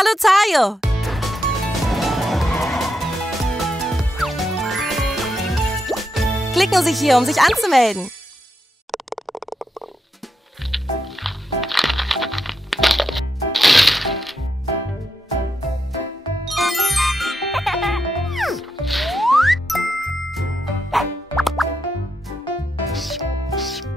Hallo Tayo! Klicken Sie hier, um sich anzumelden.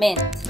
Mint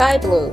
sky blue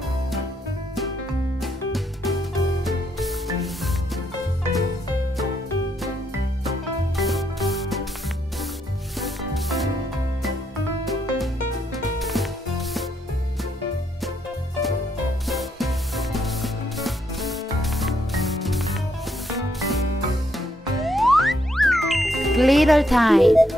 Glitter time.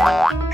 What?